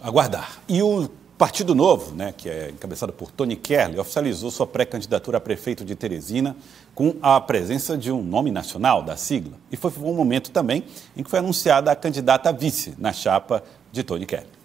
aguardar. E o Partido Novo, né, que é encabeçado por Tony Kerley, oficializou sua pré-candidatura a prefeito de Teresina com a presença de um nome nacional da sigla. E foi um momento também em que foi anunciada a candidata a vice na chapa de Tony Kerley.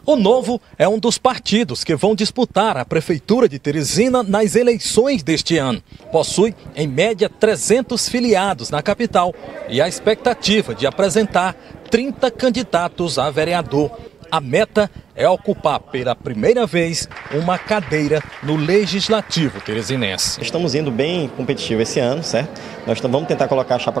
O Novo é um dos partidos que vão disputar a Prefeitura de Teresina nas eleições deste ano. Possui, em média, 300 filiados na capital e a expectativa de apresentar 30 candidatos a vereador. A meta é ocupar pela primeira vez uma cadeira no Legislativo Teresinense. Estamos indo bem competitivo esse ano, certo? Nós vamos tentar colocar a chapa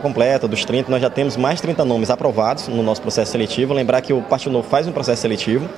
completa dos 30, nós já temos mais 30 nomes aprovados no nosso processo seletivo. Lembrar que o Partido Novo faz um processo seletivo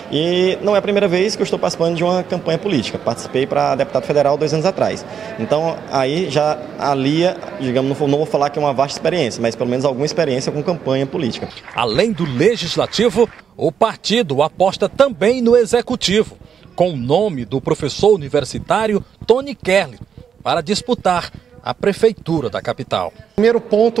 e não é a primeira vez que eu estou participando de uma campanha política. Participei para deputado federal dois anos atrás. Então, aí já alia, digamos, não vou falar que é uma vasta experiência, mas pelo menos alguma experiência com campanha política. Além do legislativo, o partido aposta também no executivo, com o nome do professor universitário Tony Kerley, para disputar a prefeitura da capital. O primeiro ponto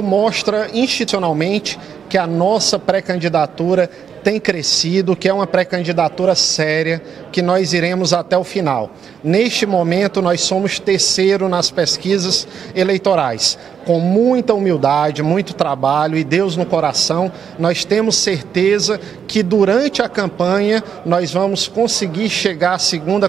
mostra institucionalmente que a nossa pré-candidatura tem crescido, que é uma pré-candidatura séria, que nós iremos até o final. Neste momento, nós somos terceiro nas pesquisas eleitorais. Com muita humildade, muito trabalho e Deus no coração, nós temos certeza que durante a campanha nós vamos conseguir chegar à segunda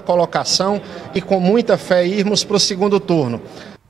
colocação e com muita fé irmos para o segundo turno.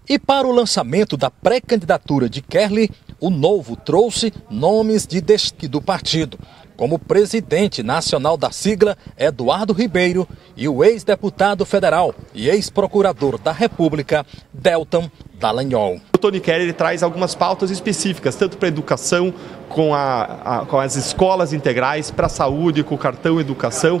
E para o lançamento da pré-candidatura de Kerley, o Novo trouxe nomes de destino do partido como presidente nacional da sigla Eduardo Ribeiro e o ex-deputado federal e ex-procurador da República, Delton Dallagnol. O Tony Kerr ele traz algumas pautas específicas, tanto para a educação, com, a, a, com as escolas integrais, para a saúde, com o cartão educação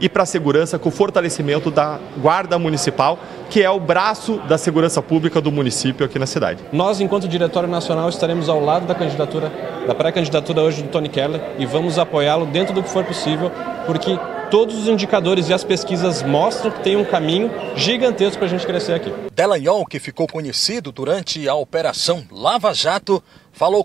e para a segurança, com o fortalecimento da Guarda Municipal, que é o braço da segurança pública do município aqui na cidade. Nós, enquanto Diretório Nacional, estaremos ao lado da candidatura, da pré-candidatura hoje do Tony Keller e vamos apoiá-lo dentro do que for possível, porque todos os indicadores e as pesquisas mostram que tem um caminho gigantesco para a gente crescer aqui. Delanhol, que ficou conhecido durante a Operação Lava Jato, falou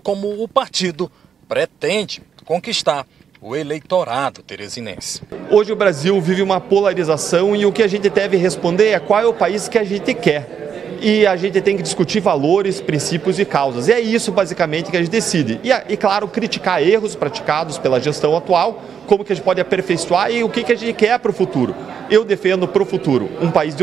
como o partido pretende conquistar o eleitorado teresinense. Hoje o Brasil vive uma polarização e o que a gente deve responder é qual é o país que a gente quer e a gente tem que discutir valores, princípios e causas. E é isso basicamente que a gente decide. E, e claro, criticar erros praticados pela gestão atual, como que a gente pode aperfeiçoar e o que, que a gente quer para o futuro. Eu defendo para o futuro um país de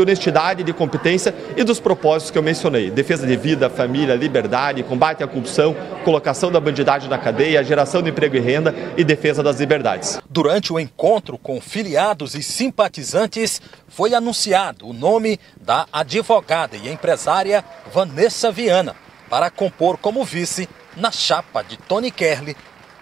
honestidade, de competência e dos propósitos que eu mencionei: defesa de vida, família, liberdade, combate à corrupção, colocação da bandidagem na cadeia, geração de emprego e renda e defesa das liberdades. Durante o encontro com filiados e simpatizantes, foi anunciado o nome da advogada e empresária Vanessa Viana para compor como vice na chapa de Tony Kerley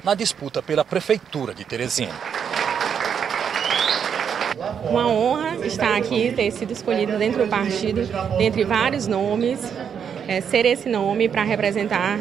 na disputa pela prefeitura de Teresina. Uma honra estar aqui, ter sido escolhido dentro do partido, dentre vários nomes, é, ser esse nome para representar,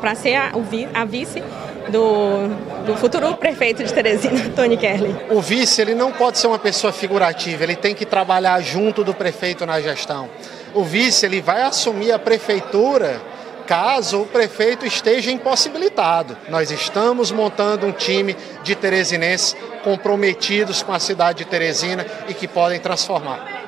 para ser a, a vice do, do, futuro prefeito de Teresina, Tony Kerley. O vice ele não pode ser uma pessoa figurativa, ele tem que trabalhar junto do prefeito na gestão. O vice ele vai assumir a prefeitura caso o prefeito esteja impossibilitado. Nós estamos montando um time de teresinenses comprometidos com a cidade de Teresina e que podem transformar.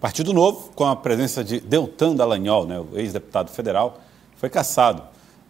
Partido Novo, com a presença de Deltan Dallagnol, né, o ex-deputado federal, foi caçado.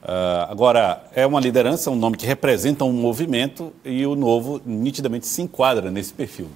Uh, agora, é uma liderança, um nome que representa um movimento e o Novo nitidamente se enquadra nesse perfil?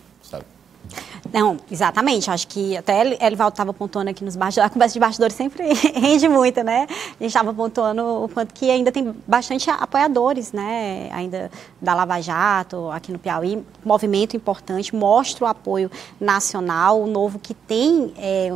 Não, exatamente. Acho que até Elivaldo estava pontuando aqui nos bastidores. A conversa de bastidores sempre rende muito, né? A gente estava pontuando o quanto que ainda tem bastante apoiadores, né? Ainda da Lava Jato, aqui no Piauí. Movimento importante, mostra o apoio nacional, o novo que tem é,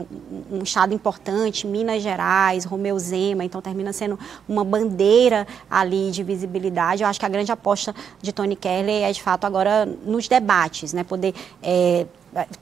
um estado importante, Minas Gerais, Romeu Zema, então termina sendo uma bandeira ali de visibilidade. Eu acho que a grande aposta de Tony Kelly é, de fato, agora nos debates, né? Poder. É,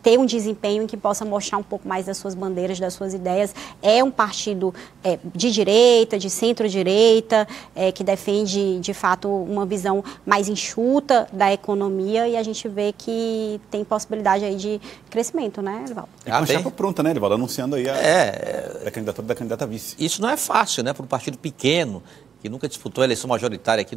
ter um desempenho em que possa mostrar um pouco mais das suas bandeiras, das suas ideias. É um partido é, de direita, de centro-direita, é, que defende, de fato, uma visão mais enxuta da economia e a gente vê que tem possibilidade aí de crescimento, né, Edivaldo? É uma chapa pronta, né, Edivaldo? Anunciando aí a, é, a candidatura da candidata vice. Isso não é fácil, né, para um partido pequeno que nunca disputou a eleição majoritária aqui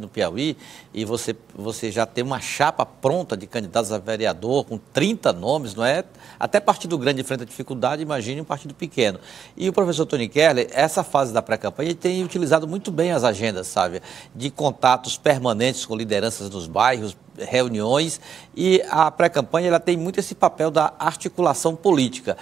no Piauí, e você, você já tem uma chapa pronta de candidatos a vereador com 30 nomes, não é? Até partido grande enfrenta dificuldade, imagine um partido pequeno. E o professor Tony Keller, essa fase da pré-campanha, tem utilizado muito bem as agendas, sabe? De contatos permanentes com lideranças nos bairros, reuniões, e a pré-campanha ela tem muito esse papel da articulação política.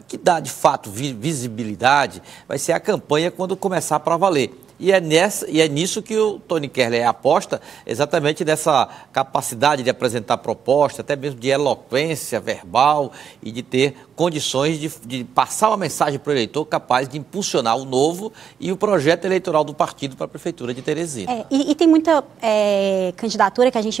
Que dá, de fato, visibilidade vai ser a campanha quando começar para valer. E é, nessa, e é nisso que o Tony Kerler aposta, exatamente nessa capacidade de apresentar proposta, até mesmo de eloquência verbal e de ter condições de, de passar uma mensagem para o eleitor capaz de impulsionar o novo e o projeto eleitoral do partido para a Prefeitura de Teresina. É, e, e, tem muita é, candidatura que a gente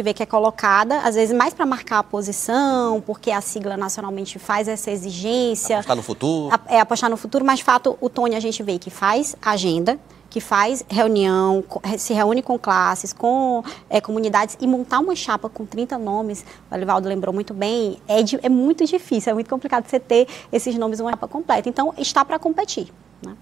vê que é colocada, às vezes mais para marcar a posição, porque a sigla nacionalmente faz essa exigência. Apostar no futuro. É, apostar no futuro, mas de fato o Tony a gente vê que faz agenda, que faz reunião, se reúne com classes, com é, comunidades e montar uma chapa com 30 nomes, o Alivaldo lembrou muito bem, é, de, é muito difícil, é muito complicado você ter esses nomes uma chapa completa. Então, está para competir. Né?